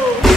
Oh!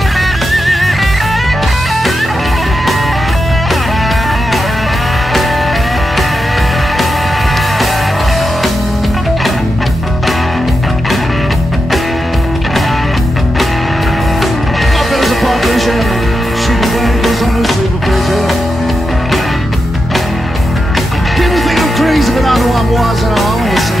figured out who I was and I always say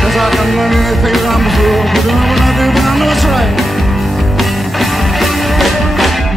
Cause I done learned I'm don't know what I do, but I know it's right.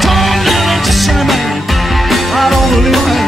Tom Little just said, I don't believe it.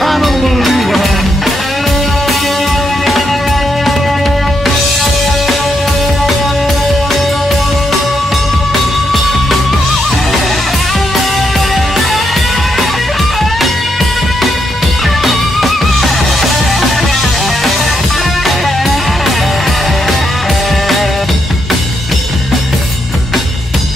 I don't believe it.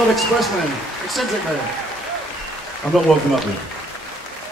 Club Expressman, eccentric man. I'm not walking up there.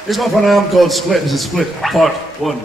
Here's one for an called Split. This is Split, part one.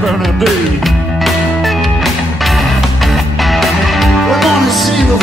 Burn a day.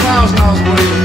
caos na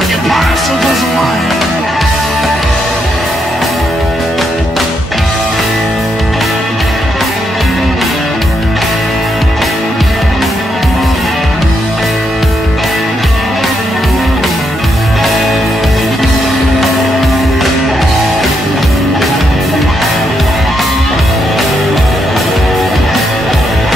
fucking bicycles of mine.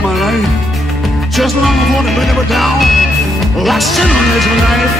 of my life. Just long before minute we're down, Last sin on me tonight.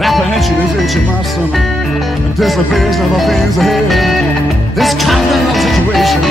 Apprehension is into my stomach, and disappears of the things ahead. This kind of situation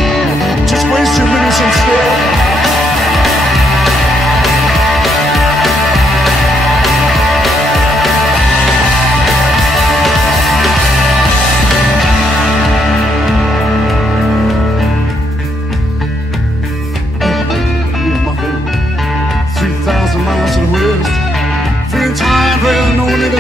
just wastes your minutes instead.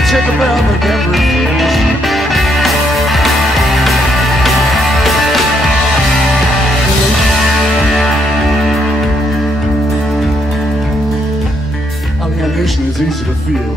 chick about the Denver Alienation is easy to feel.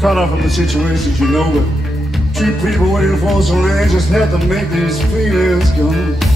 Cut off from the situations you know but Treat people waiting for some rain just have to make these feelings come.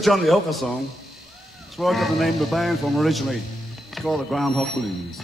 John Lee Hooker song. It's where I got the name of the band from originally. It's called the Groundhog Blues.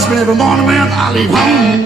Every morning when I leave home.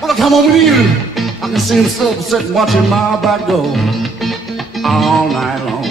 When I come home with you, I can see him still sitting watching my back door all night long.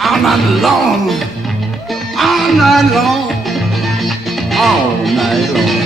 All night long. All night long. All night long.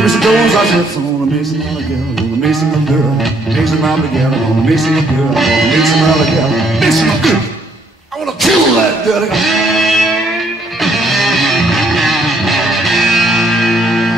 Mr. Jones, I said, so I wanna make some other girl, I wanna make some other girl, some other girl, I wanna make some other girl, other girl, some girl. I wanna kill that dirty.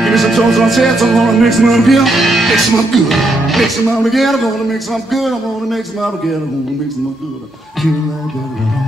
Give me some tones on chance, I wanna make some other girl, make some other girl, make some other girl, I wanna make some good, I wanna make some other girl, I wanna make some good, kill that dirty girl.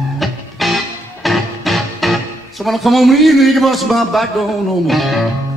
So when I come home in the evening, you can bust my back door no more.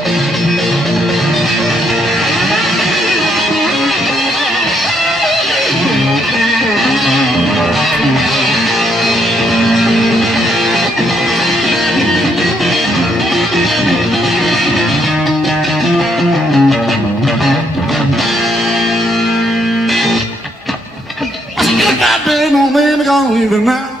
Goodbye, baby, oh, baby, gonna leave you now.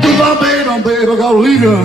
Goodbye, baby, oh, baby, gonna leave you.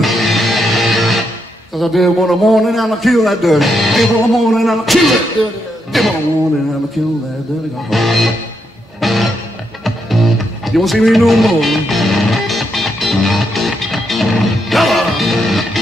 Cause I did one in the morning and I kill that dirty. Did one in the morning and I kill that dirty. Did one in the morning and I kill that dirty. You won't see me no more. Never.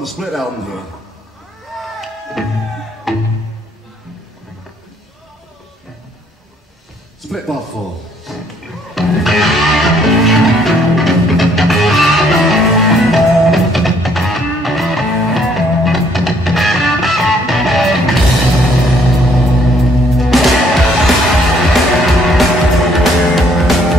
the Split album here.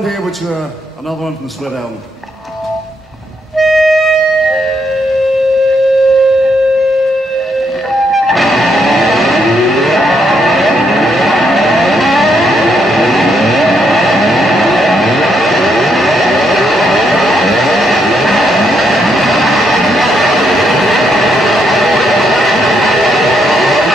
One here, which uh, another one from the Split album.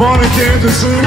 Morning too soon.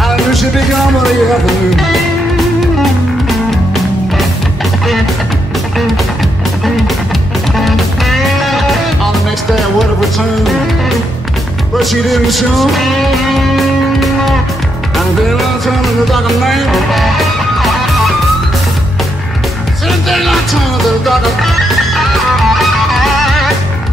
I knew she'd be gone by the afternoon. On the next day I would have returned, but she didn't show. And then I turned to the darker night. Same thing I turned to the darker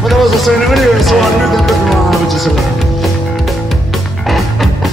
But there was a certain anyway, so I knew that the wrong with yourself.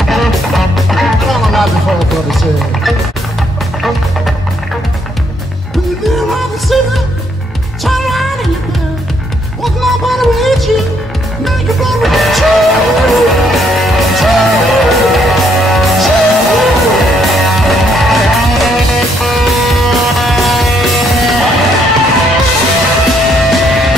I don't know not before brother turn around and you bed. Was nobody with you? Now you better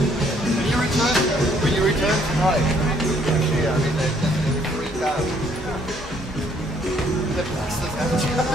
When you return, when you return tonight, actually, I mean, they're definitely freaked out. The bastards have chance.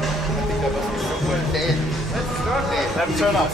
I think there must be somewhere dead. Let's start there. Let him turn up.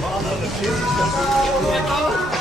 Oh no, the kids